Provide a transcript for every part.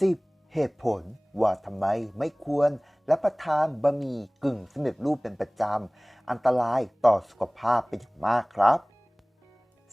10 เหตุผลว่าทำไมไม่ควรรับประทานบะหมี่กึ่งสำเร็จรูปเป็นประจำ อันตรายต่อสุขภาพเป็นอย่างมากครับ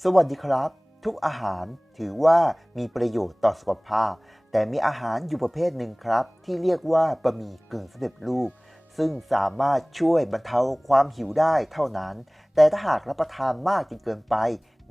สวัสดีครับ ทุกอาหารถือว่ามีประโยชน์ต่อสุขภาพ แต่มีอาหารอยู่ประเภทหนึ่งครับ ที่เรียกว่าบะหมี่กึ่งสำเร็จรูปซึ่งสามารถช่วยบรรเทาความหิวได้เท่านั้น แต่ถ้าหากรับประทานมากจนเกินไป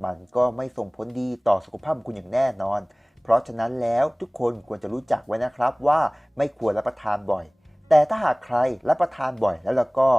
มันก็ไม่ส่งผลดีต่อสุขภาพคุณอย่างแน่นอน เพราะฉะนั้นแล้วทุกคนควรจะรู้จักไว้นะครับว่าไม่ควรรับประทานบ่อย แต่ถ้าหากใครรับประทานบ่อยแล้วแล้วก็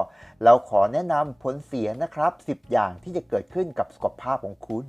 เราขอแนะนำผลเสียนะครับ 10 อย่างที่จะเกิดขึ้นกับสุขภาพของคุณ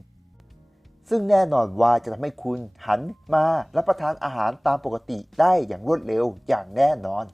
ซึ่งแน่นอนว่าจะทำให้คุณหันมารับประทานอาหารตามปกติได้อย่างรวดเร็วอย่างแน่นอน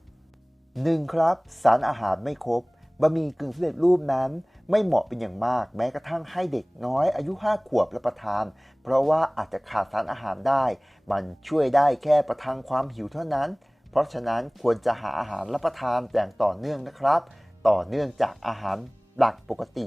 1. ครับ สารอาหารไม่ครบบะหมี่กึ่งสำเร็จรูปนั้น ไม่เหมาะเป็นอย่างมาก แม้กระทั่งให้เด็กน้อยอายุ 5 ขวบรับประทาน เพราะว่าอาจจะขาดสารอาหารได้ มันช่วยได้แค่ประทังความหิวเท่านั้น เพราะฉะนั้นควรจะหาอาหารรับประทานอย่างต่อเนื่องนะครับ ต่อเนื่องจากอาหารหลักปกติ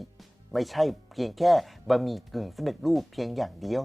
ไม่ใช่เพียงแค่บะหมี่กึ่งสำเร็จรูปเพียงอย่างเดียว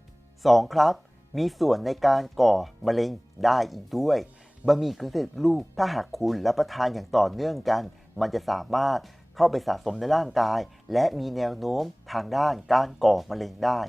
2. ครับ มีส่วนในการก่อมะเร็งได้อีกด้วยบะหมี่กึ่งสำเร็จรูปถ้าหากคุณรับประทานอย่างต่อเนื่องกัน มันจะสามารถ เข้าไปสะสมในร่างกาย และมีแนวโน้มทางด้านการก่อมะเร็งได้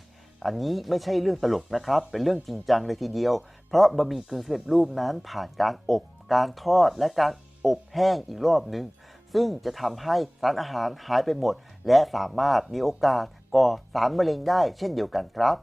อันนี้ไม่ใช่เรื่องตลกนะครับ เป็นเรื่องจริงจังเลยทีเดียว เพราะบะหมี่กึ่งสำเร็จรูปนั้นผ่านการอบ การทอด และการอบแห้งอีกรอบหนึ่งซึ่งจะทำให้สารอาหารหายไปหมด และสามารถมีโอกาสก่อสารมะเร็งได้เช่นเดียวกันครับ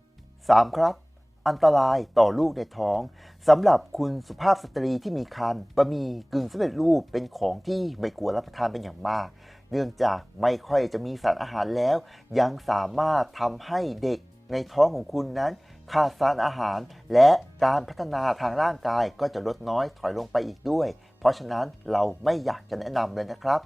3. ครับ อันตรายต่อลูกในท้องสำหรับคุณสุภาพสตรีที่มีครรภ์บะหมี่กึ่งสำเร็จรูปเป็นของที่ไม่ควรรับประทานเป็นอย่างมาก เนื่องจากไม่ค่อยจะมีสารอาหารแล้ว ยังสามารถทำให้เด็กในท้องของคุณนั้นขาดสารอาหาร และการพัฒนาทางร่างกายก็จะลดน้อยถอยลงไปอีกด้วย เพราะฉะนั้นเราไม่อยากจะแนะนำเลยนะครับ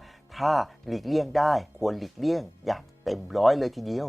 ถ้าหลีกเลี่ยงได้ควรหลีกเลี่ยงอย่างเต็มร้อยเลยทีเดียว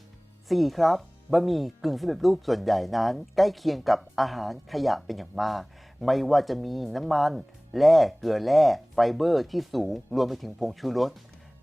4. ครับ บะหมี่กึ่งสำเร็จรูปส่วนใหญ่นั้น ใกล้เคียงกับอาหารขยะเป็นอย่างมาก ไม่ว่าจะมีน้ำมัน แร่เกลือแร่ ไฟเบอร์ที่สูงรวมไปถึงผงชูรส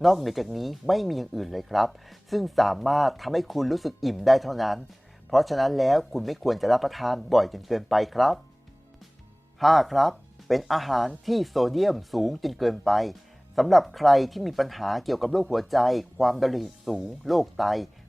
นอกเหนือจากนี้ไม่มีอย่างอื่นเลยครับ ซึ่งสามารถทำให้คุณรู้สึกอิ่มได้เท่านั้น เพราะฉะนั้นแล้วคุณไม่ควรจะรับประทานบ่อยจนเกินไปครับ 5. ครับ เป็นอาหารที่โซเดียมสูงจนเกินไปสำหรับใครที่มีปัญหาเกี่ยวกับโรคหัวใจ ความดันโลหิตสูง โรคไต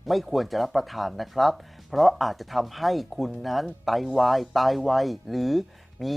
ไม่ควรจะรับประทานนะครับ เพราะอาจจะทำให้คุณนั้นไตาวายตายไวหรือมี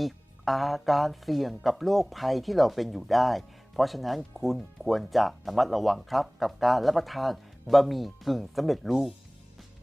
อาการเสี่ยงกับโรคภัยที่เราเป็นอยู่ได้ เพราะฉะนั้นคุณควรจะระมัดระวังครับ กับการรับประทานบะหมี่กึ่งสำเร็จรูป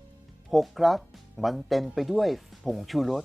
6. ครับ มันเต็มไปด้วยผงชูรส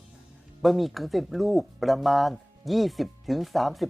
บะหมี่กึ่งสำเร็จรูปประมาณ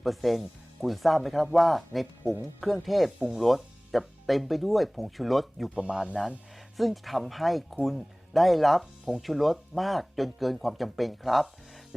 20-30%คุณทราบไหมครับว่าในผงเครื่องเทศปรุงรสจะเต็มไปด้วยผงชูรสอยู่ประมาณนั้น ซึ่งทำให้คุณได้รับผงชูรสมากจนเกินความจำเป็นครับ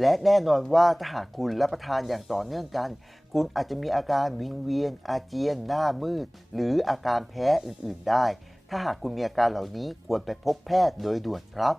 และแน่นอนว่าถ้าหากคุณรับประทานอย่างต่อเนื่องกัน คุณอาจจะมีอาการวิงเวียน อาเจียน หน้ามืด หรืออาการแพ้อื่น ๆ ได้ ถ้าหากคุณมีอาการเหล่านี้ควรไปพบแพทย์โดยด่วนครับ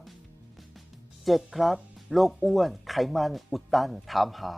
7. ครับโรคอ้วน ไขมัน อุดตัน ถามหา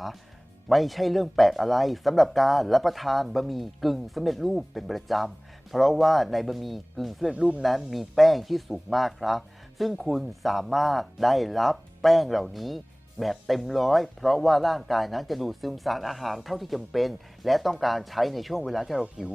ไม่ใช่เรื่องแปลกอะไรสำหรับการรับประทานบะหมี่กึ่งสำเร็จรูปเป็นประจำ เพราะว่าในบะหมี่กึ่งสำเร็จรูปนั้นมีแป้งที่สูงมากครับ ซึ่งคุณสามารถได้รับแป้งเหล่านี้แบบเต็มร้อย เพราะว่าร่างกายนั้นจะดูดซึมสารอาหารเท่าที่จำเป็น และต้องการใช้ในช่วงเวลาที่เราหิว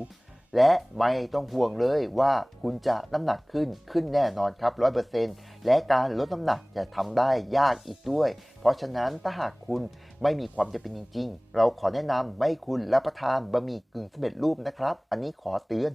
และไม่ต้องห่วงเลยว่าคุณจะน้ำหนักขึ้นขึ้นแน่นอนครับ100% และการลดน้ำหนักจะทำได้ยากอีกด้วย เพราะฉะนั้นถ้าหากคุณไม่มีความจำเป็นจริง ๆ เราขอแนะนำไม่คุณรับประทานบะหมี่กึ่งสำเร็จรูปนะครับ อันนี้ขอเตือน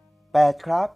8 ครับ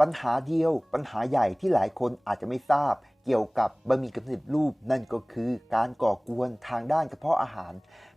ปัญหาเดียว ปัญหาใหญ่ที่หลายคนอาจจะไม่ทราบ เกี่ยวกับบะหมี่กึ่งสำเร็จรูปนั่นก็คือการก่อกวนทางด้านกระเพาะอาหาร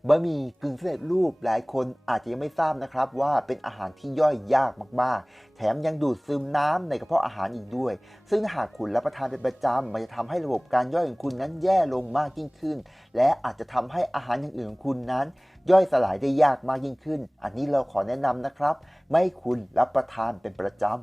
บะหมี่กึ่งสำเร็จรูปหลายคนอาจจะยังไม่ทราบนะครับ ว่าเป็นอาหารที่ย่อยยากมากๆ แถมยังดูดซึมน้ำในกระเพาะอาหารอีกด้วย ซึ่งหากคุณรับประทานเป็นประจำมันจะทำให้ระบบการย่อยของคุณนั้นแย่ลงมากยิ่งขึ้น และอาจจะทำให้อาหารอย่างอื่นของคุณนั้น ย่อยสลายได้ยากมากยิ่งขึ้น อันนี้เราขอแนะนำนะครับ ไม่คุณรับประทานเป็นประจำ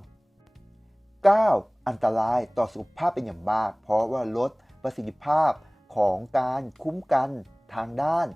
9. อันตรายต่อสุขภาพเป็นอย่างมาก เพราะว่าลดประสิทธิภาพของการคุ้มกันทางด้าน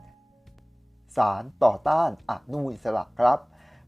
สารต่อต้านอนุมูลอิสระครับ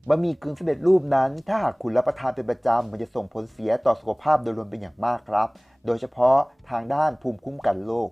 บะหมี่กึ่งสำเร็จรูปนั้น ถ้าหากคุณรับประทานเป็นประจำมันจะส่งผลเสียต่อสุขภาพโดยรวมเป็นอย่างมากครับ โดยเฉพาะทางด้านภูมิคุ้มกันโรค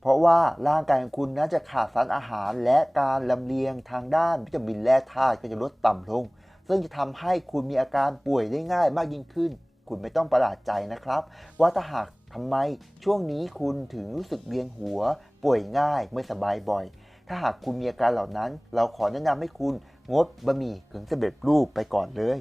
เพราะว่าร่างกายของคุณนั้นจะขาดสารอาหารและการลำเลียงทางด้านวิตามินและธาตุก็จะลดต่ำลง ซึ่งจะทำให้คุณมีอาการป่วยได้ง่ายมากยิ่งขึ้น คุณไม่ต้องประหลาดใจนะครับ ว่าถ้าหากทำไมช่วงนี้คุณถึงรู้สึกเวียนหัว ป่วยง่ายไม่สบายบ่อย ถ้าหากคุณมีอาการเหล่านั้น เราขอแนะนำให้คุณงดบะหมี่กึ่งสำเร็จรูปไปก่อนเลย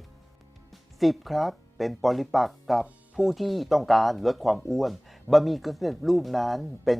10 ครับ เป็นปริปักษ์กับผู้ที่ต้องการลดความอ้วนบะหมี่กึ่งสำเร็จรูปนั้นเป็น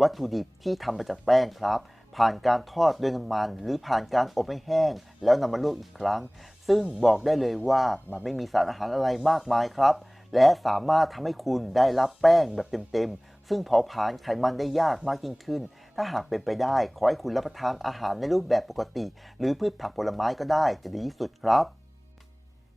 วัตถุดิบที่ทำมาจากแป้งครับ ผ่านการทอดด้วยน้ำมัน หรือผ่านการอบให้แห้ง แล้วนำมาลวกอีกครั้ง ซึ่งบอกได้เลยว่ามันไม่มีสารอาหารอะไรมากมายครับ และสามารถทำให้คุณได้รับแป้งแบบเต็มๆ ซึ่งเผาผลาญไขมันได้ยากมากยิ่งขึ้น ถ้าหากเป็นไปได้ ขอให้คุณรับประทานอาหารในรูปแบบปกติ หรือพืชผักผลไม้ก็ได้จะดีที่สุดครับ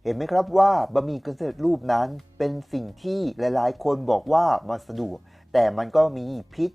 เห็นไหมครับว่าบะหมี่กึ่งสำเร็จรูปนั้นเป็นสิ่งที่หลายๆ คนบอกว่ามันสะดวก แต่มันก็มีพิษ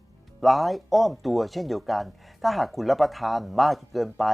ร้ายอ้อมตัวเช่นเดียวกัน ถ้าหากคุณรับประทานมากจนเกินไป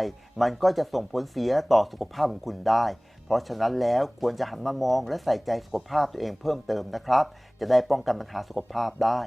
มันก็จะส่งผลเสียต่อสุขภาพของคุณได้ เพราะฉะนั้นแล้วควรจะหันมามองและใส่ใจสุขภาพตัวเองเพิ่มเติมนะครับ จะได้ป้องกันปัญหาสุขภาพได้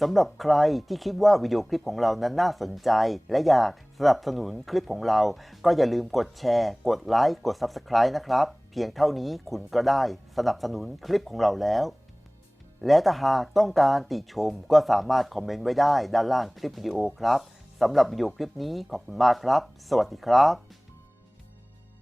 สำหรับใครที่คิดว่าวิดีโอคลิปของเรานั้นน่าสนใจ และอยากสนับสนุนคลิปของเรา ก็อย่าลืมกดแชร์ กดไลค์ กด Subscribe นะครับ เพียงเท่านี้คุณก็ได้สนับสนุนคลิปของเราแล้ว และถ้าหากต้องการติชมก็สามารถคอมเมนต์ไว้ได้ด้านล่างคลิปวิดีโอครับ สำหรับวิดีโอคลิปนี้ขอบคุณมากครับ สวัสดีครับ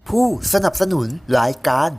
ผู้สนับสนุนรายการ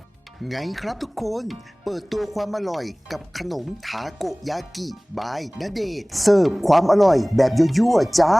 ไงครับทุกคน เปิดตัวความอร่อยกับขนมทาโกยากิบายนาเดชน์เสิร์ฟความอร่อยแบบยั่วๆจ้า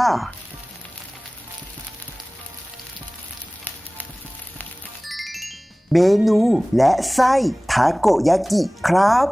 เมนูและไส้ทาโกยากิครับ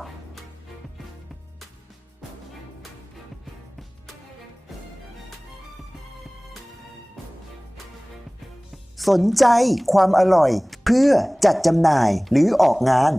สนใจความอร่อยเพื่อจัดจำหน่ายหรือออกงาน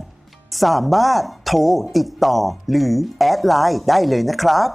สามารถโทรติดต่อหรือแอดไลน์ได้เลยนะครับ